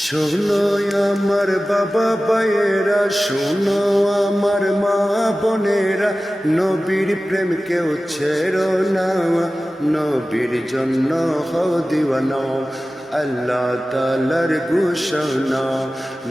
শোনো আমার বাবা ভাইয়েরা, শোনো আমার মা বোনেরা, নবীর প্রেম কেউ ছেড়ো না, নবীর জন্য হও দিওয়ানা, আল্লাহ তালার ঘোষণা।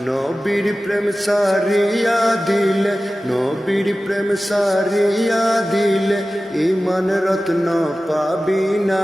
নবীর প্রেম সারিয়া দিলে, নবীর প্রেম সারিয়া দিলে ইমান রত্ন পাবি না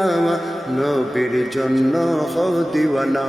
নবীর জন্য হও দিওয়ানা,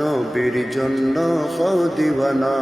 নবীর জন্য হও দিওয়ানা।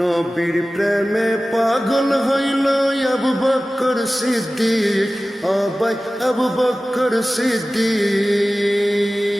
নবীর প্রেমে পাগল হইল আবু বকর সিদ্দিক, অবাই আবু বকর সিদ্দিক।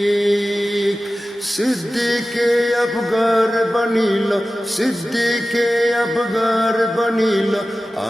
সিদ্দিকে আবগার বনিল, সিদ্দিকে আবগার বনিল।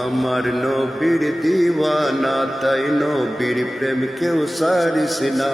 আমার নবীর দিওয়ানা, তাই নবীর প্রেম কেউ সারিস না।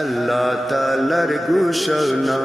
আল্লাহ তালার ঘোষণা,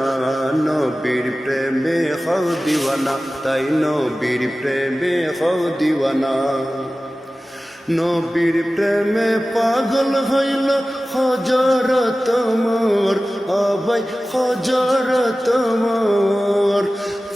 নবীর প্রেমে হও দিওয়ানা, তাই নবীর প্রেমে হও দিওয়ানা। নবীর প্রেমে পাগল হইল হজরত মোর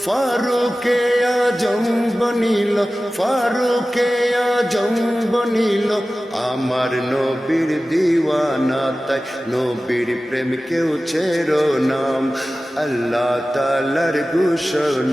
অবাই হজরত আজম বনিল, ফারুকে আজম বনিল। আমার নবীর দিওয়ানা তাই নবীর প্রেম কেউ ছেড়ো নাম, আল্লাহ তালার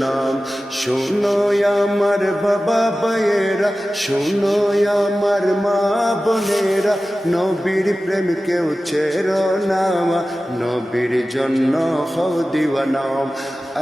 নাম শোনো আমার বাবা ভাইয়েরা, শোনো আমার মা বোনেরা, নবীর প্রেম কেউ ছেড়ো নাম, নবীর জন্য হও দিওয়ানাম।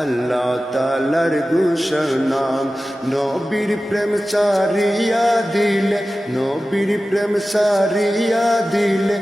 আল্লাহ তালার ঘোষণাম নবীর প্রেম সারিয়া দিলে, নবীর প্রেম সারিয়া দিলে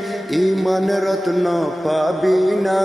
ইমান রত্ন পাবি না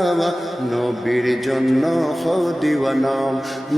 নবীর জন্য হও দিওয়ানা,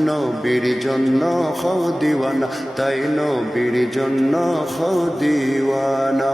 নবীর জন্য হও দিওয়ানা, তাই নবীর জন্য হও দিওয়ানা।